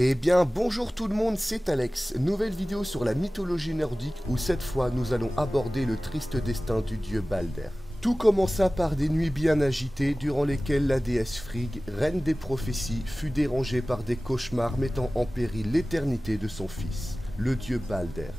Eh bien bonjour tout le monde, c'est Alex, nouvelle vidéo sur la mythologie nordique où cette fois nous allons aborder le triste destin du dieu Balder. Tout commença par des nuits bien agitées durant lesquelles la déesse Frigg, reine des prophéties, fut dérangée par des cauchemars mettant en péril l'éternité de son fils, le dieu Balder.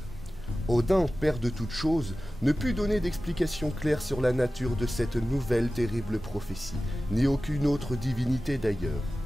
Odin, père de toutes choses, ne put donner d'explication claire sur la nature de cette nouvelle terrible prophétie, ni aucune autre divinité d'ailleurs.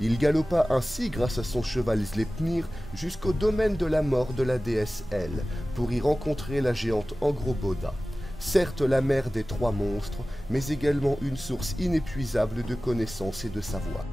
Il galopa ainsi grâce à son cheval Sleipnir jusqu'au domaine de la mort de la déesse El, pour y rencontrer la géante Angroboda, certes la mère des trois monstres, mais également une source inépuisable de connaissances et de savoir.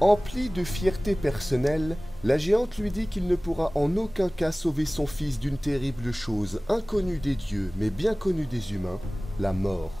Empli de fierté personnelle, la géante lui dit qu'il ne pourra en aucun cas sauver son fils d'une terrible chose, inconnue des dieux, mais bien connue des humains, la mort.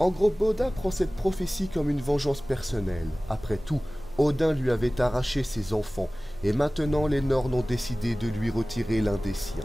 Angroboda prend cette prophétie comme une vengeance personnelle. Après tout, Odin lui avait arraché ses enfants, et maintenant les Nords ont décidé de lui retirer l'un des siens.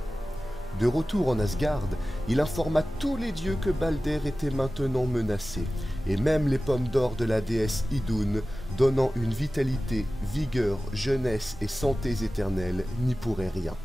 De retour en Asgard, il informa tous les dieux que Balder était maintenant menacé, et même les pommes d'or de la déesse Idun, donnant une vitalité, vigueur, jeunesse et santé éternelles, n'y pourraient rien.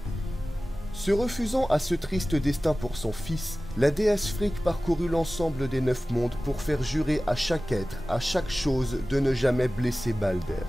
Se refusant à ce triste destin pour son fils, la déesse Frigg parcourut l'ensemble des neuf mondes pour faire jurer à chaque être, à chaque chose, de ne jamais blesser Balder.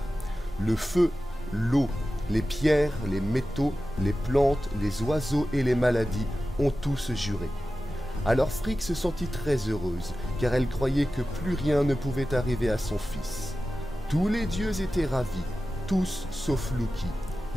Le feu, l'eau, les pierres, les métaux, les plantes, les oiseaux et les maladies ont tous juré. Alors Frigg se sentit très heureuse, car elle croyait que plus rien ne pouvait arriver à son fils. Tous les dieux étaient ravis, tous sauf Loki,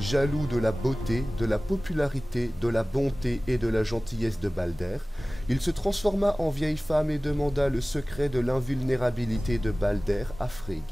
jaloux de la beauté, de la popularité, de la bonté et de la gentillesse de Balder, il se transforma en vieille femme et demanda le secret de l'invulnérabilité de Balder à Frigg.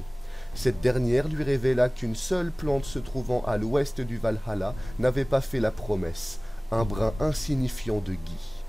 Cette dernière lui révéla qu'une seule plante se trouvant à l'ouest du Valhalla n'avait pas fait la promesse, un brin insignifiant de gui.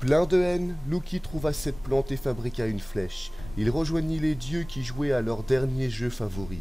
Plein de haine, Loki trouva cette plante et fabriqua une flèche. Il rejoignit les dieux qui jouaient à leur dernier jeu favori,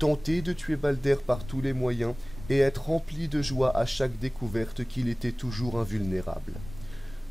tenter de tuer Balder par tous les moyens et être rempli de joie à chaque découverte qu'il était toujours invulnérable.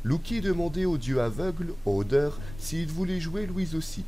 Loki demandait au dieu aveugle, Oder, s'il voulait jouer lui aussi.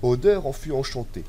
Oder en fut enchanté.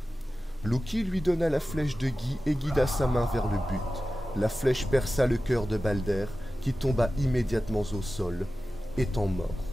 Loki lui donna la flèche de Guy et guida sa main vers le but. La flèche perça le cœur de Balder, qui tomba immédiatement au sol, étant mort.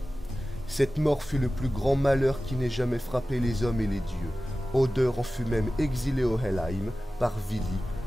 Cette mort fut le plus grand malheur qui n'ait jamais frappé les hommes et les dieux. Oder en fut même exilé au Helheim par Vili,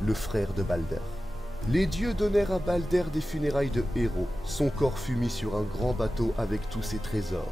le frère de Balder. Les dieux donnèrent à Balder des funérailles de héros. Son corps fut mis sur un grand bateau avec tous ses trésors.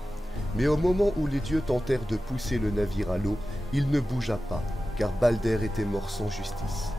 Mais au moment où les dieux tentèrent de pousser le navire à l'eau, il ne bougea pas, car Balder était mort sans justice.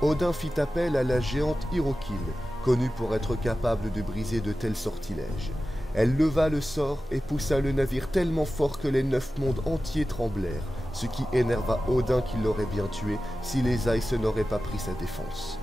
Odin fit appel à la géante Hirokine, connue pour être capable de briser de tels sortilèges. Elle leva le sort et poussa le navire tellement fort que les neuf mondes entiers tremblèrent, ce qui énerva Odin qui l'aurait bien tué si les Ice n'auraient pas pris sa défense.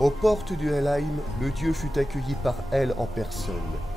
Aux portes du Helheim, le dieu fut accueilli par elle en personne,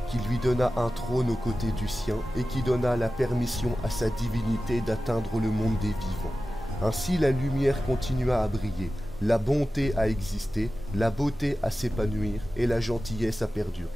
qui lui donna un trône aux côtés du sien et qui donna la permission à sa divinité d'atteindre le monde des vivants. Ainsi la lumière continua à briller, la bonté à exister, la beauté à s'épanouir et la gentillesse à perdurer.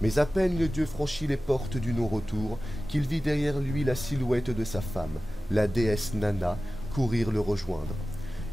Mais à peine le dieu franchit les portes du non-retour qu'il vit derrière lui la silhouette de sa femme, la déesse Nana, courir le rejoindre.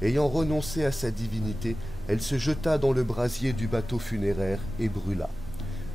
Ayant renoncé à sa divinité, elle se jeta dans le brasier du bateau funéraire et brûla.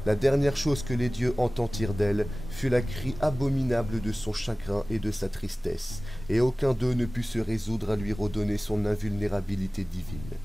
La dernière chose que les dieux entendirent d'elle fut la cri abominable de son chagrin et de sa tristesse, et aucun d'eux ne put se résoudre à lui redonner son invulnérabilité divine.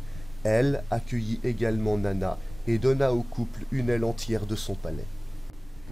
Elle accueillit également Nana et donna au couple une aile entière de son palais.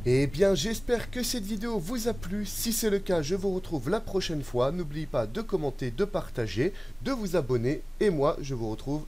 Eh bien, j'espère que cette vidéo vous a plu. Si c'est le cas, je vous retrouve la prochaine fois. N'oubliez pas de commenter, de partager, de vous abonner. Et moi, je vous retrouve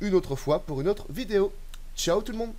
une autre fois pour une autre vidéo. Ciao tout le monde